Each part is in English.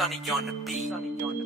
Sunny on the beat. Sunny on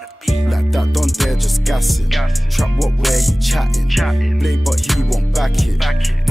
the beat. Like that, don't dare just gassing. Trap what where he chatting. Play but he won't back it. Roll on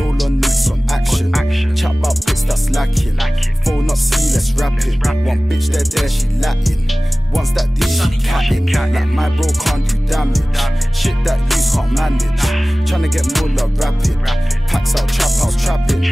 Once that D she catting. Like my bro can't do damage. Shit that you can't manage. Tryna get more rapid. Packs out, trap house trapping.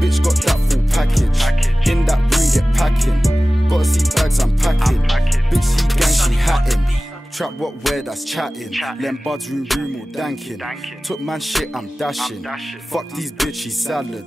Bitch got that full package. In that room get packing. Gotta see bags I'm packing. Bitch see gang she hatting. Trap what where that's chatting. Lem buds room room or danking. Took man shit, I'm dashing. Fuck these bitches salad.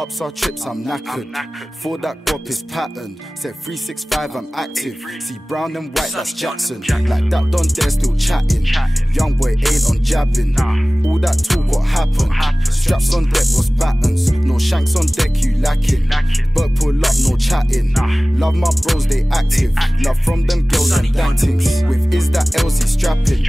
Ups our trips, I'm knackered. For that guap is pattern. Said 365, I'm active. See brown and white, that's Jackson. Like that, don't dare still chatting. Young boy ain't on jabbing. All that talk, what happened? Straps on deck was battens. No shanks on deck, you lacking. But pull up, no chatting. Love my bros, they active. Love from them girls and dantings. With is that Elsie strapping?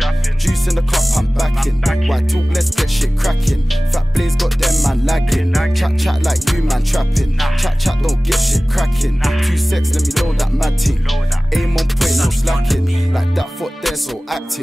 Juice in the cup, I'm backing. Why talk,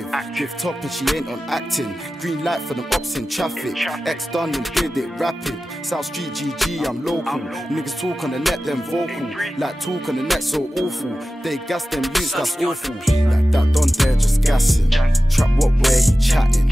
active. Give top and she ain't on acting. Green light for them ops in traffic. X done and did it rapid. South Street GG, I'm local. Niggas talk on the net, them vocal. Like talk on the net, so awful. They gas them youths, that's awful. Like that, don't dare just gassing. Trap what where he chatting.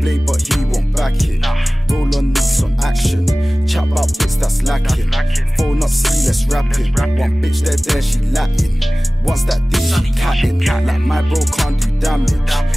Play but he won't back it. Roll on nicks on action. Chat about bits that's lacking. Phone up, see less rapping. One bitch there, there she Latin. Once that D she catting. Like my bro can't do damage.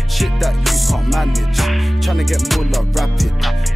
Shit that you can't manage. Tryna get more love rapid.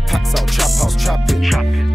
Packs out, trap house trapping.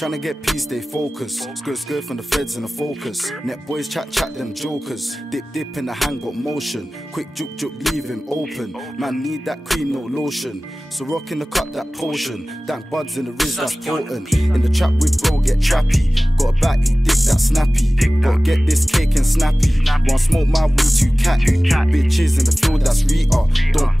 Tryna get peace, they focus. Skirt skirt from the feds in the focus. Net boys chat chat them jokers. Dip dip in the hand got motion. Quick juke juke leave him open. Man need that cream, no lotion. So rock in the cup that potion. Dank buds in the wrist, that's potent. In the trap with bro get trappy. Got a batty, dick that snappy. Gotta get this cake and snappy. One smoke my weed too catty. Bitches in the field that's Rita. Don't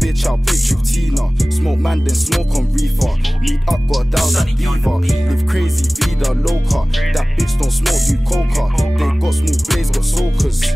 bitch, I'll pitch with Tina. Smoke man then smoke on reefer. Meet up, got a down that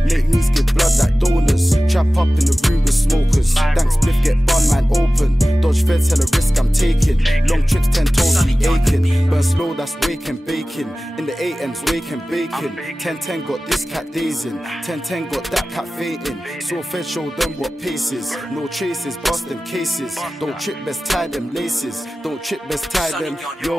Late knees get blood like donors. Trap up in the room with smokers. Thanks, spliff get bun man open. Dodge feds, hella risk I'm taking. Long trips, ten toes be aching. Burn slow, that's waking, baking. In the AMs, waking, baking. 1010 got this cat dazing. 1010 got that cat fainting. So fed show them what paces. No traces, bust them cases. Don't trip, best tie them laces. Don't trip, best tie them. Yo,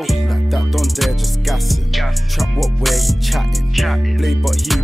like that, don't dare just gassing. Trap what where he chatting. Play but he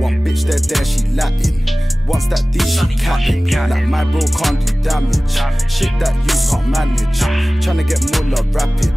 One bitch there, there, she Latin. Once that D, she capping. Like my bro can't do damage. Shit that you can't manage. Tryna get more love rapid.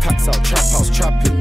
Packs out, trap house, trapping.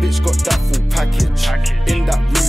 Bitch got that full package. In that room.